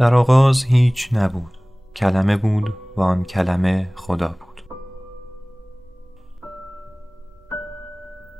در آغاز هیچ نبود. کلمه بود و آن کلمه خدا بود.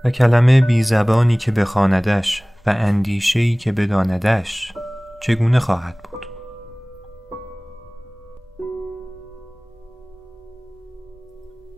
و کلمه بی زبانی که بخواندش و اندیشه‌ای که بداندش چگونه خواهد بود؟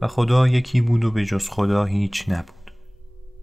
و خدا یکی بود و به جز خدا هیچ نبود.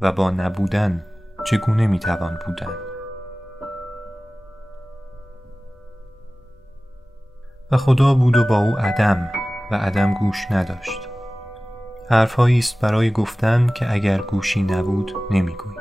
و با نبودن چگونه می‌توان بودن؟ و خدا بود و با او عدم و عدم گوش نداشت. حرفهایی است برای گفتن که اگر گوشی نبود نمی‌گویی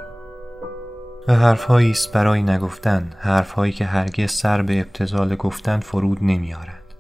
و حرفهایی است برای نگفتن حرفهایی که هرگز سر به ابتزال گفتن فرود نمیارند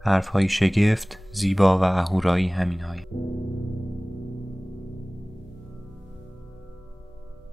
حرفهایی شگفت زیبا و اهورایی همینهایی.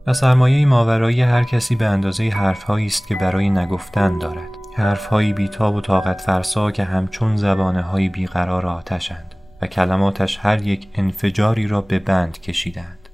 و سرمایه ماورایی هر کسی به اندازه حرفهایی است که برای نگفتن دارد. حرفهایی بیتاب و طاقت فرسا که همچون زبانه های بیقرار آتشند و کلماتش هر یک انفجاری را به بند کشیدند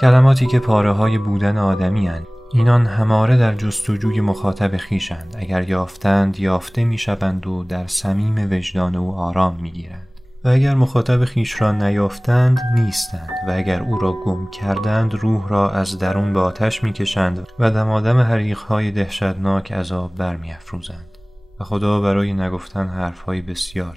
کلماتی که پاره های بودن آدمی هند. اینان هماره در جستجوی مخاطب خیشند اگر یافتند یافته می‌شوند و در صمیم وجدان او آرام می‌گیرند و اگر مخاطب خیش را نیافتند نیستند. و اگر او را گم کردند روح را از درون به آتش می‌کشند و دمادم حریقهای دهشتناک عذاب برمیافروزند. و خدا برای نگفتن حرفهایی بسیار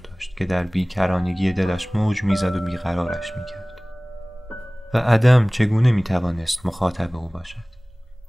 داشت که در بیکرانگی دلش موج می‌زد و بیقرارش می‌کرد. و عدم چگونه می‌توانست مخاطب او باشد؟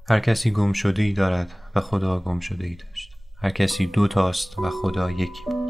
هر کسی گم شده ای دارد و خدا گم شده ای داشت. هر کسی دو تاست و خدا یکی. بود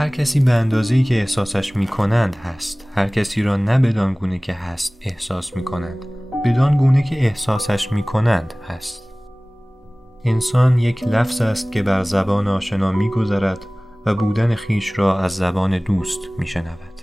هر کسی به اندازه ای که احساسش می کنند هست هر کسی را نه بدان گونه که هست احساس می کنند بدان گونه که احساسش می کنند هست انسان یک لفظ است که بر زبان آشنا می گذرد و بودن خیش را از زبان دوست می شنود.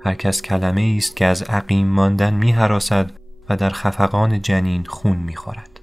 هر کس کلمه است که از عقیم ماندن می حراسد و در خفقان جنین خون می خورد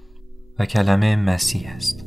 و کلمه مسیح است.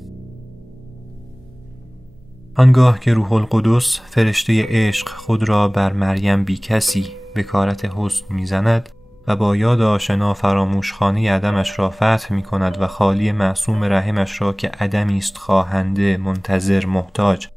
آنگاه که روح القدس فرشته عشق خود را بر مریم بی کسی به کارت حسن می‌زند و با یاد آشنا فراموش خانه عدمش را فتح می کند و خالی معصوم رحمش را که عدمی است خواهنده منتظر محتاج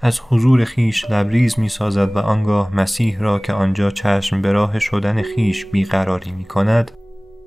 از حضور خیش لبریز می سازد و آنگاه مسیح را که آنجا چشم به راه شدن خیش بیقراری می کند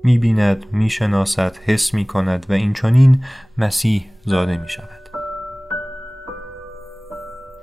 می بیند می شناسد حس می کند و این چنین مسیح زاده می شود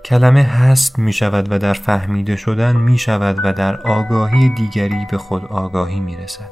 کلمه هست می شود و در فهمیده شدن می شود و در آگاهی دیگری به خود آگاهی می رسد.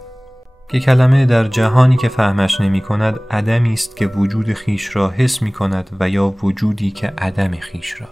که کلمه در جهانی که فهمش نمی کند عدمی است که وجود خیش را حس می کند و یا وجودی که عدم خیش را.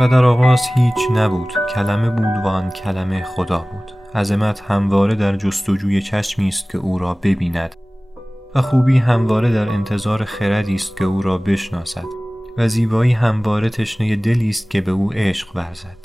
و در آغاز هیچ نبود. کلمه بود و آن کلمه خدا بود. عظمت همواره در جستجوی چشمی است که او را ببیند. و خوبی همواره در انتظار خردی است که او را بشناسد و زیبایی همواره تشنه دلی است که به او عشق ورزد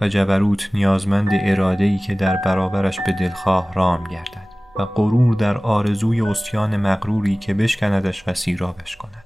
و جبروت نیازمند ای که در برابرش به دلخواه رام گردد و غرور در آرزوی استیان مغروری که بشکندش و سیرابش کند.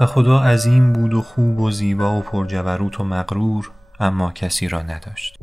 و خدا عظیم بود و خوب و زیبا و پرجبروت و مغرور اما کسی را نداشت.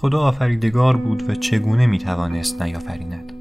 خدا آفریدگار بود و چگونه می توانست نیافریند.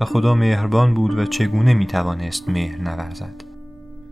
و خدا مهربان بود و چگونه می توانست مهر نورزد.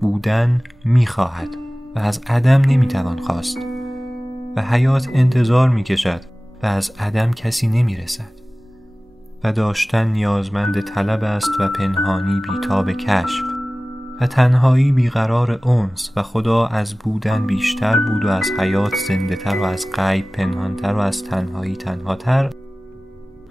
بودن می خواهد و از عدم نمی توان خواست. و حیات انتظار می کشد و از عدم کسی نمی رسد و داشتن نیازمند طلب است و پنهانی بیتاب کشف. و تنهایی بیقرار اونس و خدا از بودن بیشتر بود و از حیات زنده تر و از غیب پنهانتر و از تنهایی تنهاتر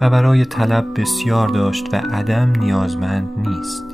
و برای طلب بسیار داشت و عدم نیازمند نیست.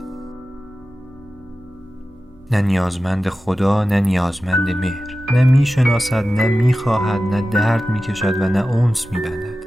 نه نیازمند خدا نه نیازمند مهر. نه می‌شناسد نه می‌خواهد نه درد می‌کشد و نه اونس میبندد.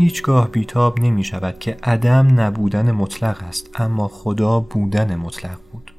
هیچگاه بیتاب نمی شود که عدم نبودن مطلق است اما خدا بودن مطلق بود.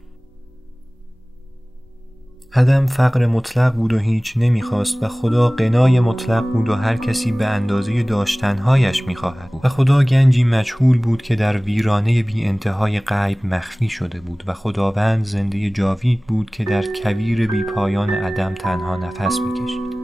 عدم فقر مطلق بود و هیچ نمی‌خواست و خدا قنای مطلق بود و هر کسی به اندازه داشتنهایش می‌خواهد و خدا گنجی مجهول بود که در ویرانه بی انتهای غیب مخفی شده بود و خداوند زنده جاوید بود که در کویر بی پایان عدم تنها نفس می‌کشید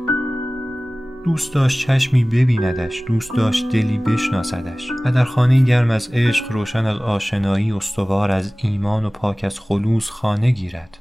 دوست داشت چشمی ببیندش دوست داشت دلی بشناسدش و در خانه گرم از عشق روشن از آشنایی استوار از ایمان و پاک از خلوص خانه گیرد.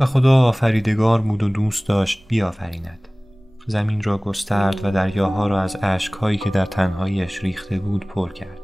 و خدا آفریدگار بود و دوست داشت بیافریند. زمین را گسترد و دریاها را از اشکهایی که در تنهاییش ریخته بود پر کرد.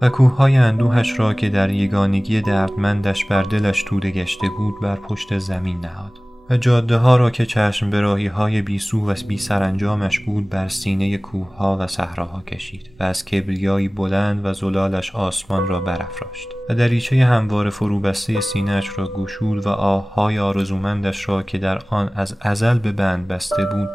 و کوههای اندوهش را که در یگانگی دردمندش بر دلش توده گشته بود بر پشت زمین نهاد و جاده ها را که چشم براهی های بیسو و بی سرانجامش بود بر سینه کوه ها و صحراها کشید و از کبریایی بلند و زلالش آسمان را برافراشت و دریچه هموار فروبسته سینهش را گشود و آههای آرزومندش را که در آن از ازل به بند بسته بود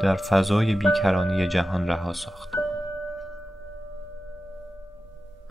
در فضای بیکرانی جهان رها ساخت.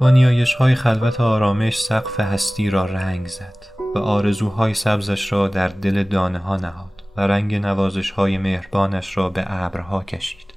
با نیایش های خلوت آرامش سقف هستی را رنگ زد و آرزوهای سبزش را در دل دانه ها نهاد و رنگ نوازش های مهربانش را به ابرها کشید.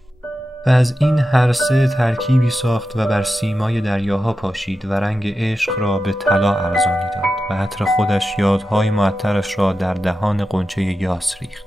و از این هر سه ترکیبی ساخت و بر سیمای دریاها پاشید و رنگ عشق را به طلا ارزانی داد و عطر خودش یادهای معطرش را در دهان قنچه یاس ریخت.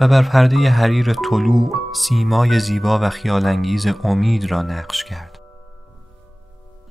و بر پرده حریر طلوع سیمای زیبا و خیالانگیز امید را نقش کرد.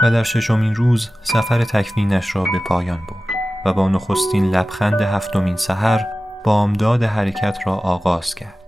و در ششمین روز سفر تکوینش را به پایان برد و با نخستین لبخند هفتمین سحر بامداد حرکت را آغاز کرد.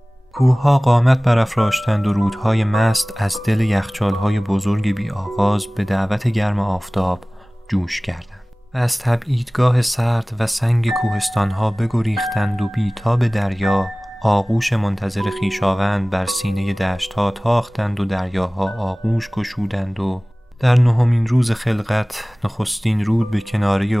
کوهها قامت برافراشتند و رودهای مست از دل یخچالهای بزرگ بی آغاز به دعوت گرم آفتاب جوش کردند. و از تبعیدگاه سرد و سنگ کوهستانها بگریختند و بیتاب دریا آغوش منتظر خیشاوند بر سینه دشت ها تاختند و دریاها آغوش گشودند و در نهمین روز خلقت نخستین رود به کناره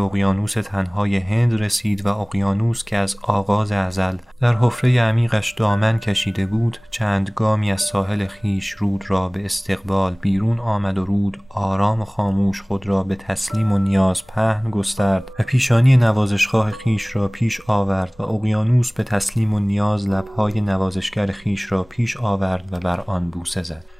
اقیانوس تنهای هند رسید و اقیانوس که از آغاز ازل در حفره عمیقش دامن کشیده بود چند گامی از ساحل خیش رود را به استقبال بیرون آمد و رود آرام و خاموش خود را به تسلیم و نیاز پهن گسترد و پیشانی نوازشگاه خیش را پیش آورد و اقیانوس به تسلیم و نیاز لبهای نوازشگر خیش را پیش آورد و بر آن بوسه زد.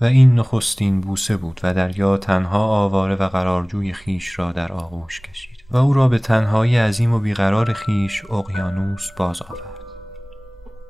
و این نخستین بوسه بود و دریا تنها آواره و قرارجوی خیش را در آغوش کشید و او را به تنهایی عظیم و بیقرار خیش اقیانوس باز آورد.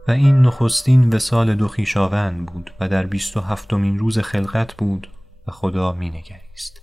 و این نخستین وسال دو خیشاوند بود و در بیست و هفتمین روز خلقت بود و خدا مینگریست.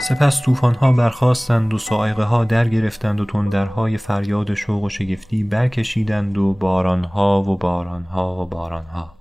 سپس طوفانها برخواستند و سائقه ها در گرفتند و تندرهای فریاد شوق و شگفتی برکشیدند و بارانها و بارانها و بارانها.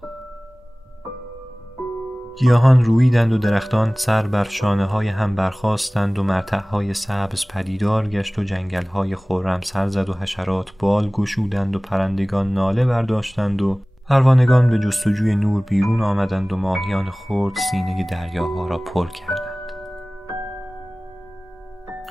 گیاهان رویدند و درختان سر بر شانه های هم برخواستند و های سبز پدیدار گشت و جنگل های خورم سر زد و حشرات بال گشودند و پرندگان ناله برداشتند و پروانگان به جستجوی نور بیرون آمدند و ماهیان خرد سینه دریاها را پر کردند.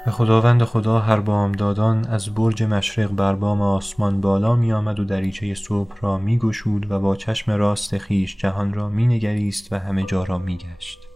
و خداوند خدا هر بامدادان از برج مشرق بر بام آسمان بالا می آمد و دریچه صبح را می گشود و با چشم راست خیش جهان را می نگریست و همه جا را می گشت.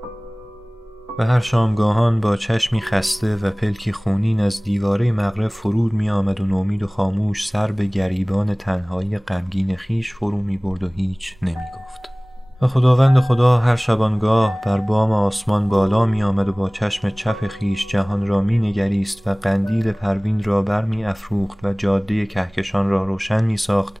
و هر شامگاهان با چشمی خسته و پلکی خونین از دیواره مغرب فرود می آمد و نومید و خاموش سر به گریبان تنهایی غمگین خیش فرو می برد و هیچ نمی گفت. و خداوند خدا هر شبانگاه بر بام آسمان بالا می آمد و با چشم چپ خیش جهان را می نگریست و قندیل پروین را بر می افروخت و جاده کهکشان را روشن می ساخت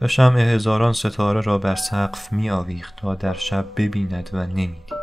و شمع هزاران ستاره را بر سقف می آویخت تا در شب ببیند و نمی‌دید.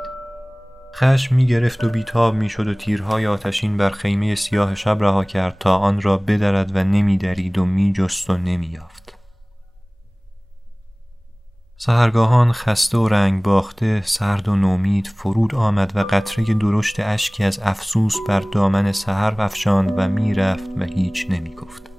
خشم می گرفت و بیتاب می شد و تیرهای آتشین بر خیمه سیاه شب رها کرد تا آن را بدرد و نمی درید و می جست و نمی یافت. سهرگاهان خسته و رنگ باخته سرد و نومید فرود آمد و قطره درشت اشکی از افسوس بر دامن سهر افشاند و می‌رفت و هیچ نمی گفت.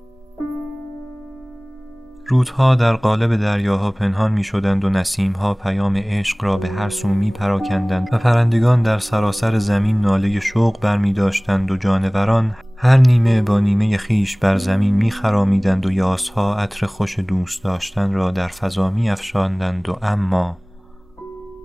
رودها در قالب دریاها پنهان می شدند و نسیمها پیام عشق را به هر سو می پراکندند و پرندگان در سراسر زمین ناله شوق بر می داشتند و جانوران هر نیمه با نیمه خیش بر زمین می خرامیدند و یاسها عطر خوش دوست داشتن را در فضا می افشاندند و اما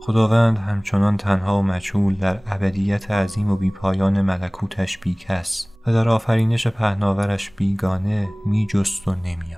خداوند همچنان تنها و مچول در ابدیت عظیم و بیپایان ملکوتش بیکس و در آفرینش پهناورش بیگانه می جست و نمی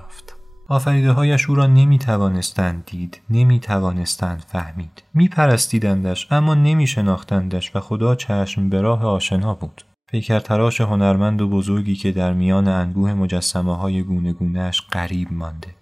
آفریده هایش او را نمی توانستند دید نمی توانستند فهمید. می پرستیدندش اما نمی شناختندش و خدا چشم به راه آشنا بود. پیکر تراش هنرمند و بزرگی که در میان انبوه مجسمه های گونه گونهش قریب مانده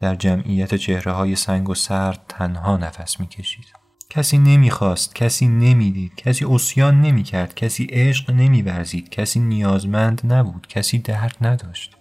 در جمعیت چهره های سنگ و سرد تنها نفس می کشید. کسی نمی‌خواست، کسی نمی‌دید، کسی اسیان نمی‌کرد، کسی عشق نمیورزید، کسی نیازمند نبود، کسی درد نداشت.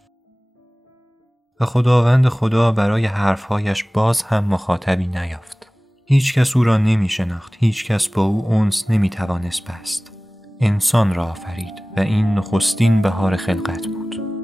و خداوند خدا برای حرفهایش باز هم مخاطبی نیافت. هیچ کس او را نمی شناخت، هیچ کس با او اونس نمی توانست بست. انسان را آفرید و این نخستین بهار خلقت بود.